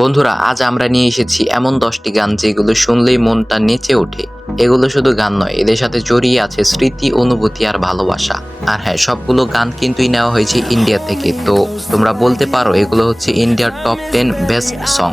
বন্ধুরা, আজ আমরা নিয়ে এসেছি এমন দশটি গান যেগুলো শুনলেই মনটা নেচে ওঠে। এগুলো শুধু গান নয়, এদের সাথে জড়িয়ে আছে স্মৃতি, অনুভূতি আর ভালোবাসা। আর হ্যাঁ সবগুলো গান কিন্তুই নেওয়া হয়েছে ইন্ডিয়া থেকে। তো তোমরা বলতে পারো, এগুলো হচ্ছে ইন্ডিয়ার টপ টেন বেস্ট সং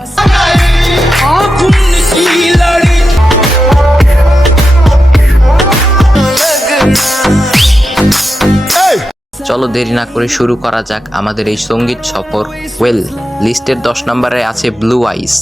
চলো দেরি না করে শুরু করা যাক আমাদের এই সংগীত সফর। ওয়েল লিস্টের দশ নম্বরে আছে ব্লু আইস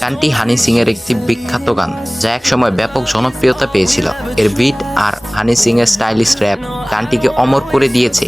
গানটি হানি সিং এর একটি বিখ্যাত গান যা একসময় ব্যাপক জনপ্রিয়তা পেয়েছিল। এর বিট আর হানি সিং এর স্টাইলিশ র্যাপ গানটিকে অমর করে দিয়েছে।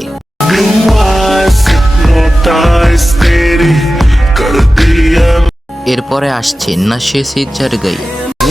এরপরে আসছে নশে সিজার গাই।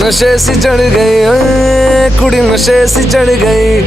नशे सी चढ़ गई ओए कुड़ी नशे सी चढ़ गई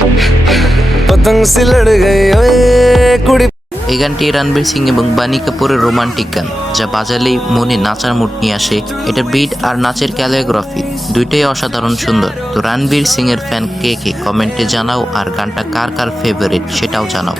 पतंग सी लड़ गई ओए कुड़ी এই গানটি রণবীর সিং এবং বানি কাপুরের রোমান্টিক গান যা বাজালেই মনে নাচার মুড নিয়ে আসে এটা বিট আর নাচের ক্যালিওগ্রাফি দুইটাই অসাধারণ সুন্দর তো রণবীর সিং এর ফ্যান কে কে কমেন্টে জানাও আর গানটা কার কার ফেভারিট সেটাও জানাও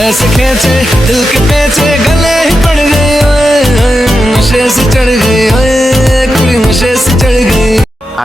ऐसे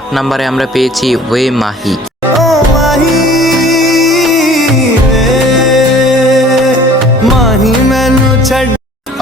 আট নম্বরে আমরা পেয়েছি ওয়ে মাহি।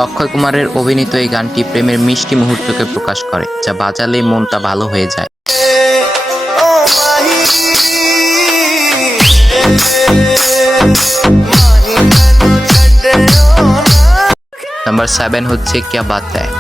অক্ষয় কুমারের অভিনীত এই গানটি প্রেমের মিষ্টি মুহূর্তকে প্রকাশ করে যা বাজালে মনটা ভালো হয়ে যায়। নাম্বার সেভেন হচ্ছে ক্যা বাত হ্যায়?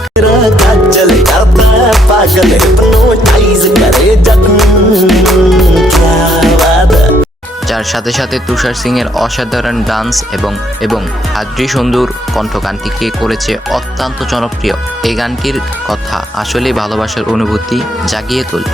যার সাথে সাথে তুষার সিং এর অসাধারণ ডান্স এবং এবং আদ্রি সুন্দর কণ্ঠ গানটিকে করেছে অত্যন্ত জনপ্রিয়। এই গানটির কথা আসলে ভালোবাসার অনুভূতি জাগিয়ে তোলে।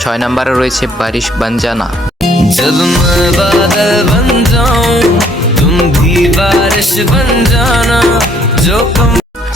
ছয় নম্বরে রয়েছে বারিশ বানজানা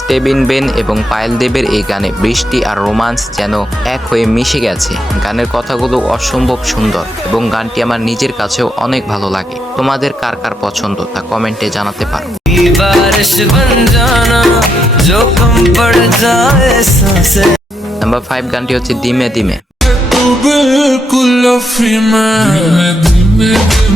স্টেবিন বেন এবং পায়েল দেবের এই গানে বৃষ্টি আর রোমান্স যেন এক হয়ে মিশে গেছে। গানের কথাগুলো অসম্ভব সুন্দর এবং গানটি আমার নিজের কাছেও অনেক ভালো লাগে। তোমাদের কার কার পছন্দ তা কমেন্টে জানাতে পারো। নাম্বার ফাইভ গানটি হচ্ছে দিমে দিমে।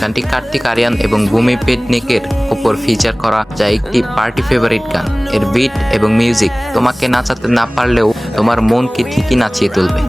গানটি কার্তিক আরিয়ান এবং ভূমি পেটনিকের উপর ফিচার করা যা একটি পার্টি ফেভারিট গান। এর বিট এবং মিউজিক তোমাকে নাচাতে না পারলেও তোমার মনকে ঠিকই নাচিয়ে তুলবে।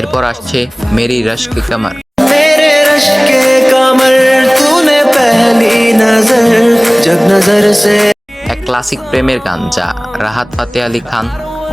এরপর আসছে মেরি রশকে কামার। এক ক্লাসিক প্রেমের গান যা রাহাত ফাতে আলী খান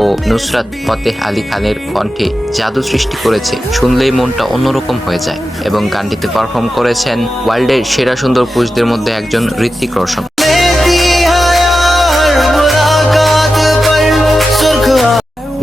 ও নুসরাত ফতেহ আলী খানের কণ্ঠে জাদু সৃষ্টি করেছে। শুনলেই মনটা অন্যরকম হয়ে যায় এবং গানটিতে পারফর্ম করেছেন ওয়ার্ল্ডের সেরা সুন্দর পুরুষদের মধ্যে একজন ঋত্বিক রোশন।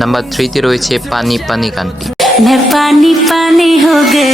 নাম্বার থ্রিতে রয়েছে পানি পানি গানটি। পানি পানি গে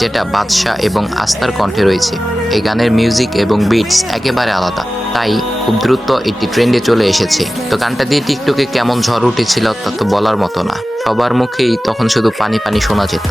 যেটা বাদশাহ এবং আস্তার কণ্ঠে রয়েছে। এই গানের মিউজিক এবং বিটস একেবারে আলাদা। তাই খুব দ্রুত এটি ট্রেন্ডে চলে এসেছে। তো গানটা দিয়ে টিকটকে কেমন ঝড় উঠেছিল তা তো বলার মতো না। সবার মুখেই তখন শুধু পানি পানি শোনা যেত।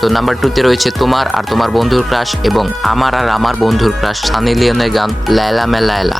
তো নাম্বার টুতে রয়েছে তোমার আর তোমার বন্ধুর ক্রাশ এবং আমার আর আমার বন্ধুর ক্রাশ সানি লিওনের গান লায়লা মে লায়লা।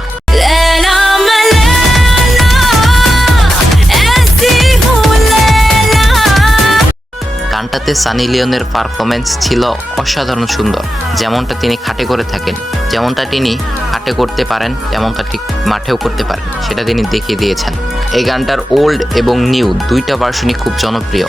গানটাতে সানি লিওনের পারফরমেন্স ছিল অসাধারণ সুন্দর। যেমনটা তিনি খাটে করে থাকেন যেমনটা তিনি খাটে করতে পারেন যেমনটা ঠিক মাঠেও করতে পারেন সেটা তিনি দেখিয়ে দিয়েছেন। এই গানটার ওল্ড এবং নিউ দুইটা ভার্সনই খুব জনপ্রিয়।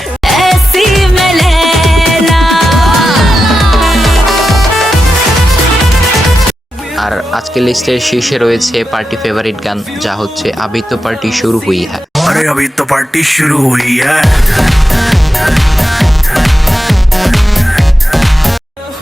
আর আজকের লিস্টের শীর্ষে রয়েছে পার্টি ফেভারিট গান যা হচ্ছে আবি পার্টি শুরু হুই হ্যাঁ আরে আবি পার্টি শুরু হুই হ্যাঁ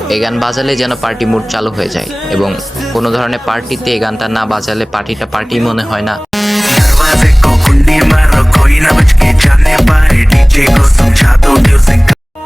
এ গান বাজালে যেন পার্টি মুড চালু হয়ে যায় এবং কোনো ধরনের পার্টিতে এ গানটা না বাজালে পার্টিটা পার্টি মনে হয় না।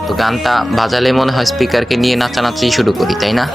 তো গানটা বাজালে মনে হয় স্পিকারকে নিয়ে নাচানাচি শুরু করি তাই না?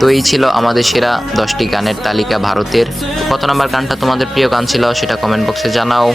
তো এই ছিল আমাদের সেরা দশটি গানের তালিকা ভারতের। কত নম্বর গানটা তোমাদের প্রিয় গান ছিল সেটা কমেন্ট বক্সে জানাও।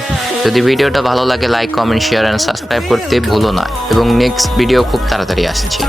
যদি ভিডিওটা ভালো লাগে like comment share and subscribe করতে ভুলো না। এবং নেক্সট ভিডিও খুব তাড়াতাড়ি আসছে।